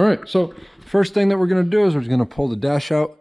All right, so first thing that we're gonna do is we're gonna pull the dash out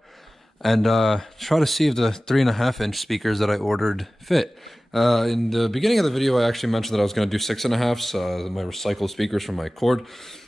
and uh, try to see if the three and a half inch speakers that I ordered fit. Uh, in the beginning of the video, I actually mentioned that I was going to do six and a halfs, uh, my recycled speakers from my cord,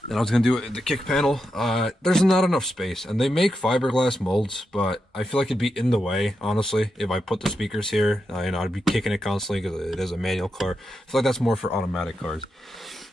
and I was going to do it the kick panel. Uh, there's not enough space, and they make fiberglass molds, but I feel like it'd be in the way, honestly, if I put the speakers here. Uh, you know, I'd be kicking it constantly because it is a manual car. I feel like that's more for automatic cars.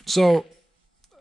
So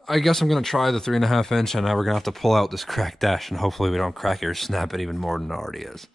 I guess I'm to try the three and a half inch, and now we're to have to pull out this cracked dash, and hopefully we don't crack it or snap it even more than it already is.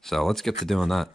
So let's get to doing that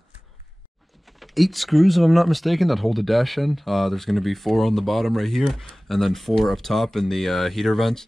eight screws, if I'm not mistaken, that hold the dash in. Uh, there's to be four on the bottom right here, and then four up top in the uh, heater vents.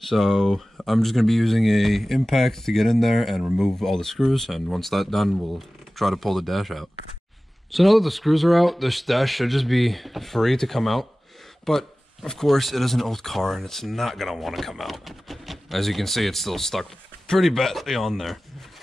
So I'm just to be using a impact to get in there and remove all the screws, and once that's done, we'll try to pull the dash out. So now that the screws are out, this dash should just be free to come out. But, of course, it is an old car, and it's not going to want to come out. As you can see, it's still stuck pretty badly on there.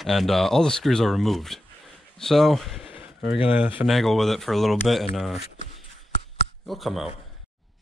And uh, all the screws are removed. So we're gonna finagle with it for a little bit and uh, it'll come out.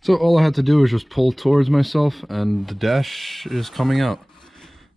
So all I had to do was just pull towards myself and the dash is coming out.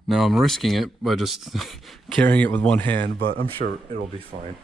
Now I'm risking it by just carrying it with one hand, but I'm sure it'll be fine.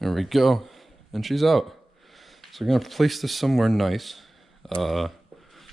There we go. And she's out. So we're gonna place this somewhere nice. Uh,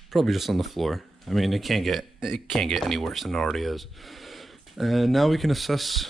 probably just on the floor. I mean, it can't get it can't get any worse than it already is. And now we can assess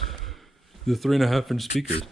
the three and a half inch speakers.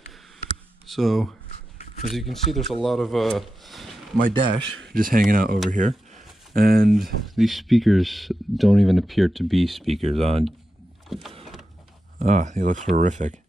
So, as you can see, there's a lot of uh, my dash just hanging out over here. And these speakers don't even appear to be speakers on. Ah, they look horrific.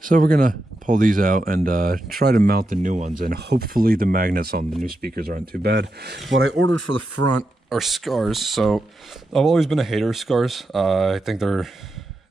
So we're gonna pull these out and uh, try to mount the new ones and hopefully the magnets on the new speakers aren't too bad. What I ordered for the front are Skars. So I've always been a hater of Skars. Uh, I think they're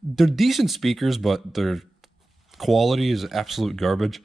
they're decent speakers, but their quality is absolute garbage.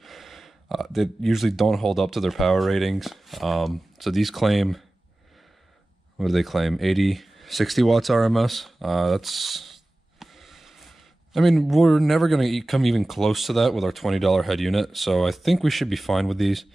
Uh, they usually don't hold up to their power ratings. Um, so these claim, what do they claim? 80, 60 watts RMS. Uh, that's, I mean, we're never going to come even close to that with our $20 head unit. So I think we should be fine with these,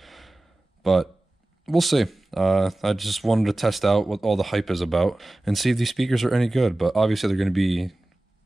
but we'll see. Uh, I just wanted to test out what all the hype is about and see if these speakers are any good. But obviously, they're going to be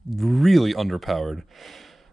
really underpowered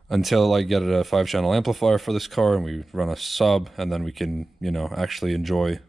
until I get a five channel amplifier for this car and we run a sub and then we can, you know, actually enjoy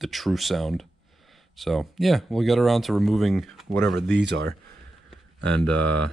the true sound. So yeah, we'll get around to removing whatever these are. And uh,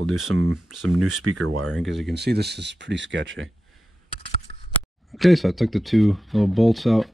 we'll do some, some new speaker wiring because you can see this is pretty sketchy. Okay, so I took the two little bolts out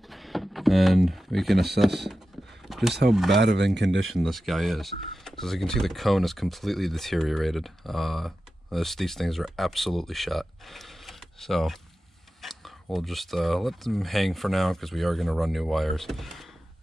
and we can assess just how bad of in condition this guy is. So As you can see, the cone is completely deteriorated. Uh, this, these things are absolutely shot. So we'll just uh, let them hang for now because we are going to run new wires.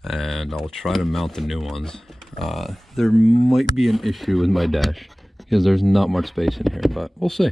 And I'll try to mount the new ones. Uh, there might be an issue with my dash because there's not much space in here, but we'll see.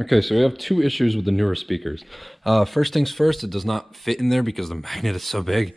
Okay, so we have two issues with the newer speakers. Uh, first things first, it does not fit in there because the magnet is so big.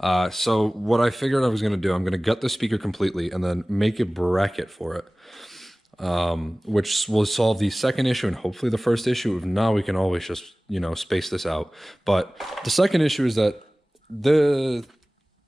Uh, so what I figured I was going to do, I'm going to gut the speaker completely and then make a bracket for it um, which will solve the second issue and hopefully the first issue. If not, we can always just you know space this out. But the second issue is that the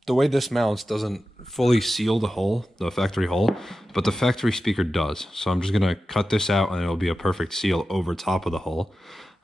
the way this mounts doesn't fully seal the hole, the factory hole, but the factory speaker does. So I'm just gonna cut this out and it'll be a perfect seal over top of the hole.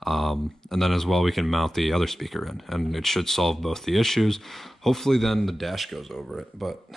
Um, and then as well, we can mount the other speaker in and it should solve both the issues. Hopefully then the dash goes over it, but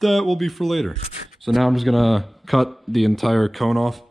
that will be for later. So now I'm just gonna cut the entire cone off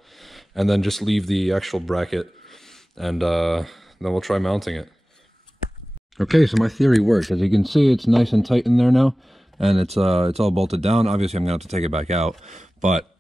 and then just leave the actual bracket and uh, then we'll try mounting it. Okay, so my theory worked. As you can see, it's nice and tight in there now and it's uh, it's all bolted down. Obviously, I'm gonna have to take it back out, but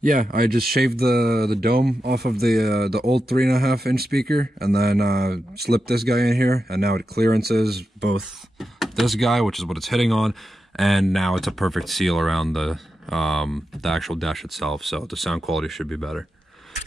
yeah, I just shaved the the dome off of the uh, the old three and a half inch speaker, and then uh, slipped this guy in here, and now it clearances both this guy, which is what it's hitting on, and now it's a perfect seal around the um, the actual dash itself so the sound quality should be better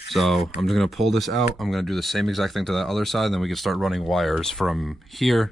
so I'm just gonna pull this out I'm gonna do the same exact thing to that other side and then we can start running wires from here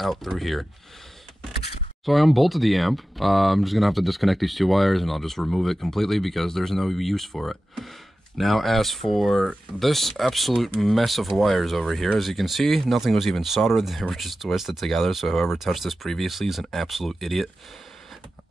out through here so I unbolted the amp uh, I'm just gonna have to disconnect these two wires and I'll just remove it completely because there's no use for it now, as for this absolute mess of wires over here, as you can see, nothing was even soldered. They were just twisted together, so whoever touched this previously is an absolute idiot.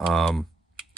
Um,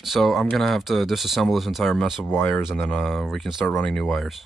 so I'm gonna have to disassemble this entire mess of wires and then uh, we can start running new wires.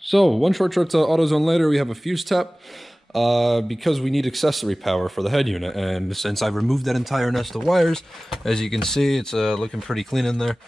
So one short trip to AutoZone later, we have a fuse tap uh, because we need accessory power for the head unit. And since I removed that entire nest of wires, as you can see, it's uh, looking pretty clean in there.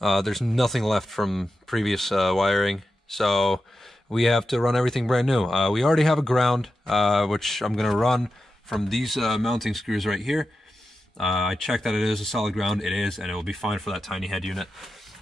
Uh, there's nothing left from previous uh, wiring. So we have to run everything brand new. Uh, we already have a ground, which I'm gonna run from these mounting screws right here. I checked that it is a solid ground. It is, and it will be fine for that tiny head unit.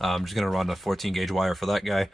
I'm just gonna run a 14 gauge wire for that guy.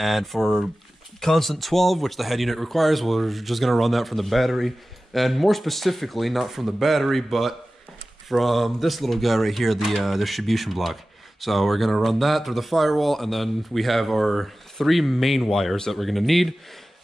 And for constant 12, which the head unit requires, we're just going to run that from the battery. And more specifically, not from the battery, but from this little guy right here, the uh, distribution block. So we're going to run that through the firewall, and then we have our three main wires that we're going to need.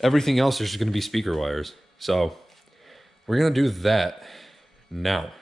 Everything else is just going to be speaker wires. So we're going to do that now.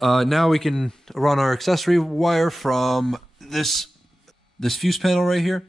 Uh, now we can run our accessory wire from this this fuse panel right here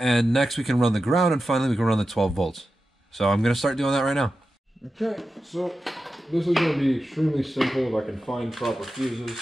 and next we can run the ground, and finally we can run the 12 volts. So I'm going to start doing that right now. Okay, so this is going to be extremely simple if I can find proper fuses,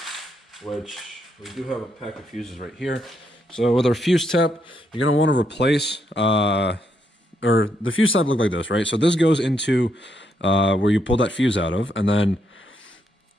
which we do have a pack of fuses right here. So with our fuse tap, you're going to want to replace, uh, or the fuse tap look like this, right? So this goes into uh, where you pull that fuse out of, and then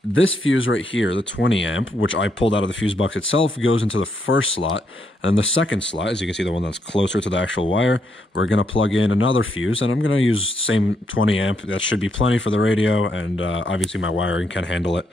this fuse right here, the 20 amp, which I pulled out of the fuse box itself, goes into the first slot. And the second slot, as you can see, the one that's closer to the actual wire, we're going to plug in another fuse. And I'm going to use same 20 amp. That should be plenty for the radio. And uh, obviously my wiring can handle it.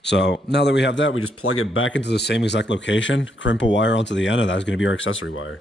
So now that we have that, we just plug it back into the same exact location, crimp a wire onto the end, and that's going to be our accessory wire.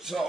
So,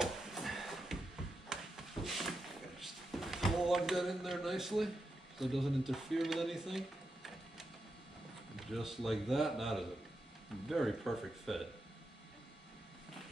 just plug that in there nicely so it doesn't interfere with anything. Just like that, that is a very perfect fit.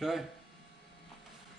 Okay.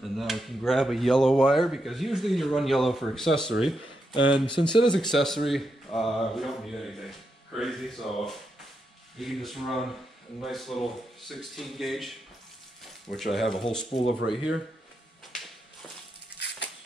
And now we can grab a yellow wire because usually you run yellow for accessory. And since it is accessory, uh, we don't need anything crazy. So you can just run a nice little 16 gauge, which I have a whole spool of right here.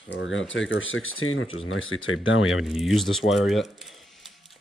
So we're going to take our 16, which is nicely taped down. We haven't used this wire yet.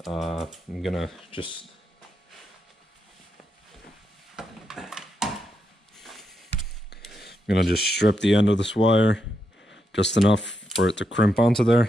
Uh, I'm going to just... I'm going to just strip the end of this wire just enough for it to crimp onto there.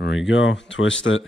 There we go. Twist it.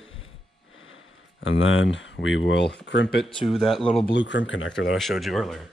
And then we will crimp it to that little blue crimp connector that I showed you earlier.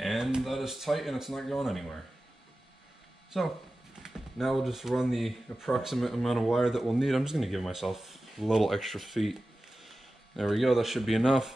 And that is tight and it's not going anywhere. So now we'll just run the approximate amount of wire that we'll need. I'm just going to give myself a little extra feet. There we go, that should be enough.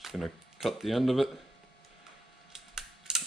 Just going to cut the end of it.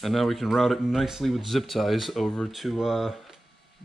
And now we can route it nicely with zip ties over to uh,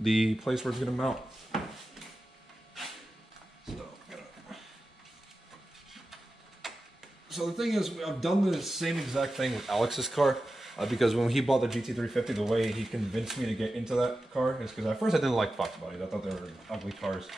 the place where it's going to mount. So the thing is, I've done the same exact thing with Alex's car. Uh, because when he bought the GT350, the way he convinced me to get into that car is because at first I didn't like Fox bodies. I thought they were ugly cars.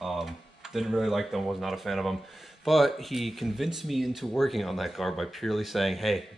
Um, didn't really like them, was not a fan of them. But he convinced me into working on that car by purely saying, hey,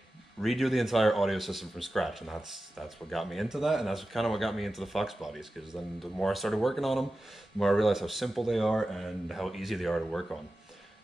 redo the entire audio system from scratch. And that's that's what got me into that. And that's kind of what got me into the Fox bodies. Because then the more I started working on them, the more I realized how simple they are and how easy they are to work on.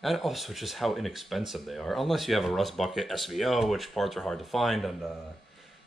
And also just how inexpensive they are. Unless you have a rust bucket SVO, which parts are hard to find. And uh,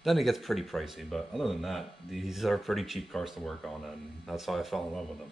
then it gets pretty pricey, but other than that, these are pretty cheap cars to work on, and that's how I fell in love with them.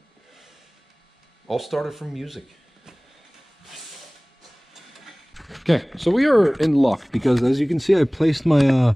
All started from music. Okay, so we are in luck because as you can see, I placed my uh,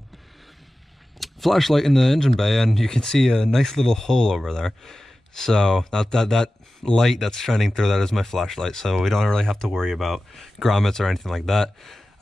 flashlight in the engine bay, and you can see a nice little hole over there. So that that that light that's shining through that is my flashlight. So we don't really have to worry about grommets or anything like that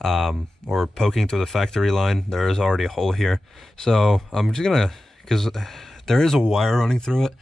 um, or poking through the factory line. There is already a hole here. So I'm just gonna, because there is a wire running through it,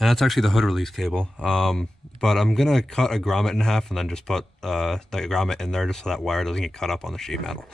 and that's actually the hood release cable. Um, but I'm gonna cut a grommet in half and then just put uh, the grommet in there just so that wire doesn't get cut up on the sheet metal.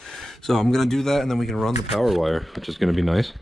So I'm gonna do that and then we can run the power wire, which is gonna be nice.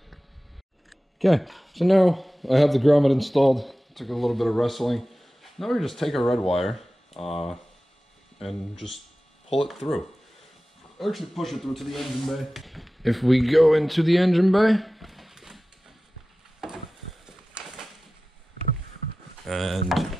Okay, so now I have the grommet installed. Took a little bit of wrestling. Now we just take a red wire uh, and just pull it through actually push it through to the engine bay. If we go into the engine bay, And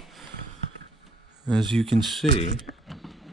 as you can see,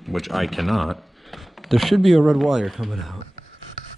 which I cannot, there should be a red wire coming out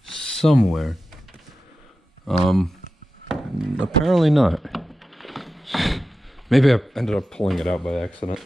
somewhere. Um, apparently not. Maybe I ended up pulling it out by accident.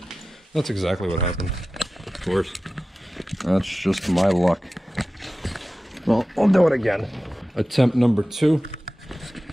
That's exactly what happened. Of course. That's just my luck. Well, I'll do it again. Attempt number two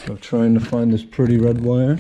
of trying to find this pretty red wire.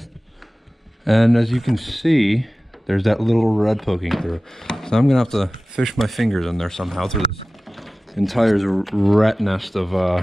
And as you can see, there's that little red poking through. So I'm gonna have to fish my fingers in there somehow through this entire rat nest of uh,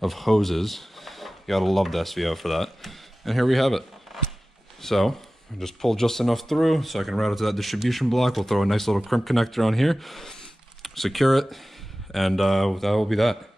of hoses. You gotta love the SVO for that. And here we have it. So I just pull just enough through so I can route it to that distribution block. We'll throw a nice little crimp connector on here, secure it, and uh, that will be that.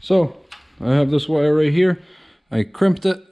So I have this wire right here. I crimped it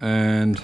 and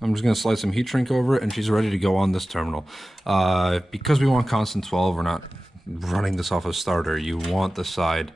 I'm just going to slide some heat shrink over it and she's ready to go on this terminal. Uh, because we want constant 12, we're not running this off a starter. You want the side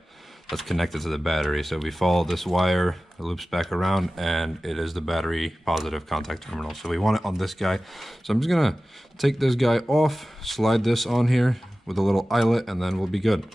that's connected to the battery. So we follow this wire, it loops back around and it is the battery positive contact terminal. So we want it on this guy. So I'm just to take this guy off, slide this on here with a little eyelet and then we'll be good.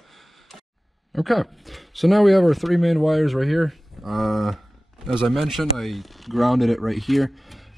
Okay, so now we have our three main wires right here. Uh, as I mentioned, I grounded it right here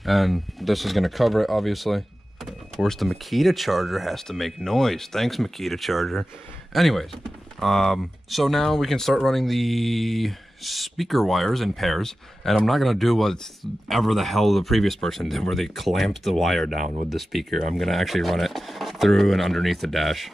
and this is to cover it obviously of course the makita charger has to make noise thanks makita charger anyways um, so now we can start running the speaker wires in pairs and i'm not going to do whatever the hell the previous person did where they clamped the wire down with the speaker i'm going to actually run it through and underneath the dash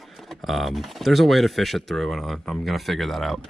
um, there's a way to fish it through and uh, i'm going to figure that out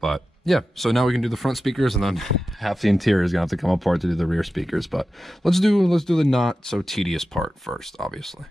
but yeah, so now we can do the front speakers and then half the interior is gonna have to come apart to do the rear speakers. But let's do let's do the not so tedious part first, obviously.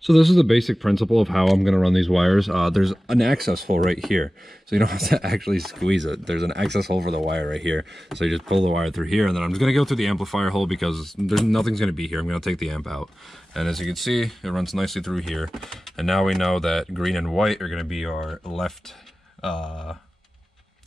So this is the basic principle of how I'm gonna run these wires. Uh, there's an access hole right here. So you don't have to actually squeeze it. There's an access hole for the wire right here. So you just pull the wire through here and then I'm just gonna go through the amplifier hole because there's nothing's gonna be here. I'm gonna take the amp out. And as you can see, it runs nicely through here. And now we know that green and white are gonna be our left uh,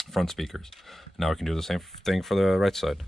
front speakers. Now we can do the same thing for the right side.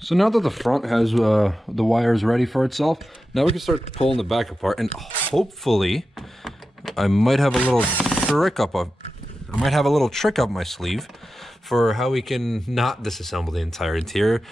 So now that the front has uh, the wires ready for itself, now we can start pulling the back apart and hopefully I might have a little trick up a, I might have a little trick up my sleeve for how we can not disassemble the entire interior.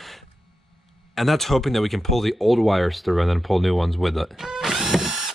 And that's hoping that we can pull the old wires through and then pull new ones with it.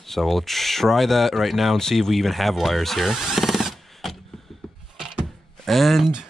So we'll try that right now and see if we even have wires here. And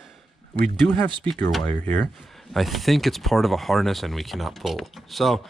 we do have speaker wire here. I think it's part of a harness and we cannot pull. So,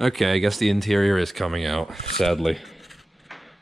okay, I guess the interior is coming out, sadly.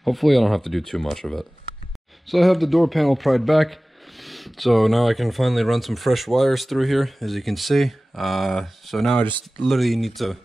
Hopefully I don't have to do too much of it. So I have the door panel pried back. So now I can finally run some fresh wires through here, as you can see. Uh, so now I just literally need to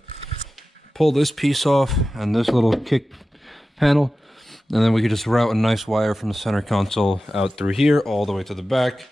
pull this piece off and this little kick panel. And then we could just route a nice wire from the center console out through here all the way to the back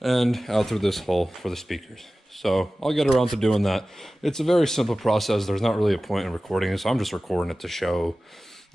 and out through this hole for the speakers. So I'll get around to doing that. It's a very simple process. There's not really a point in recording this. I'm just recording it to show,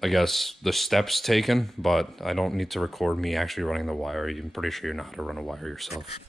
I guess, the steps taken, but I don't need to record me actually running the wire. I'm pretty sure you know how to run a wire yourself.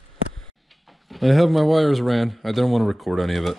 I have my wires ran. I didn't want to record any of it.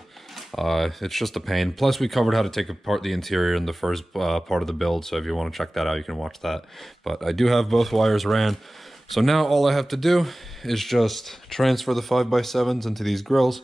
Uh, it's just a pain. Plus, we covered how to take apart the interior in the first uh, part of the build, so if you want to check that out, you can watch that. But I do have both wires ran. So now all I have to do is just transfer the 5x7s into these grills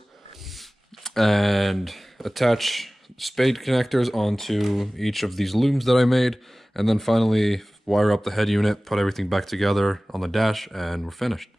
and attach spade connectors onto each of these looms that I made and then finally wire up the head unit, put everything back together on the dash and we're finished.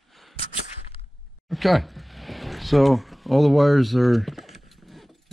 Okay, so all the wires are,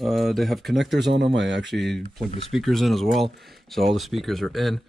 uh, they have connectors on them. I actually plugged the speakers in as well. So all the speakers are in.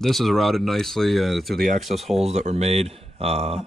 This is routed nicely uh, through the access holes that were made uh,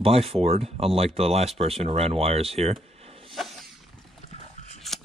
by Ford, unlike the last person who ran wires here.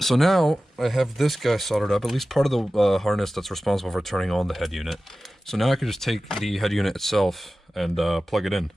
So now I have this guy soldered up, at least part of the uh, harness that's responsible for turning on the head unit. So now I can just take the head unit itself and uh, plug it in.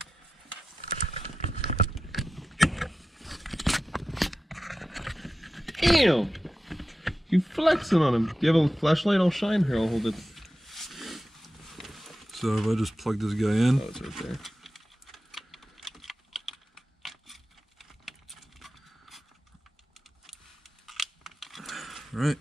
Damn! You flexing on him. Do you have a flashlight? I'll shine here. I'll hold it. So if I just plug this guy in. Oh, it's right there. All right.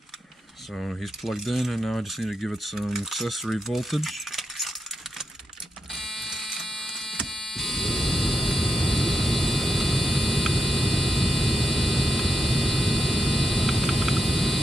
So he's plugged in and now I just need to give it some accessory voltage.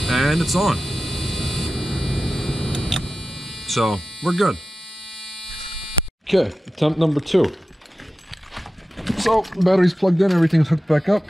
And it's on. So we're good. Okay, attempt number two. So the battery's plugged in, everything's hooked back up.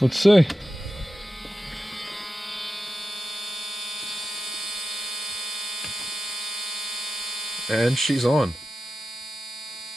Let's see. And she's on.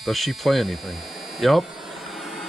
Does she play anything? Yep.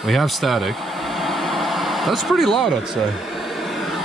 We have static. That's pretty loud, I'd say.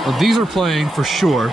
Well, these are playing for sure.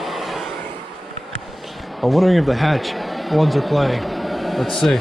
I'm wondering if the hatch ones are playing. Let's see.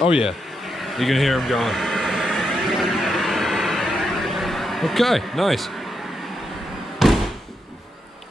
Oh yeah, you can hear them going. Okay, nice.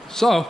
So,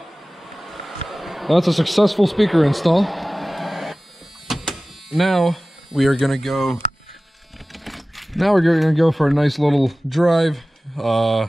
that's a successful speaker install. Now, we are gonna go, now we're gonna go for a nice little drive, uh,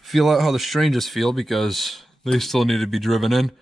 feel out how the strangers feel because they still need to be driven in.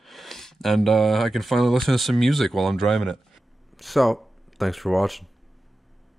And uh, I can finally listen to some music while I'm driving it. So, thanks for watching.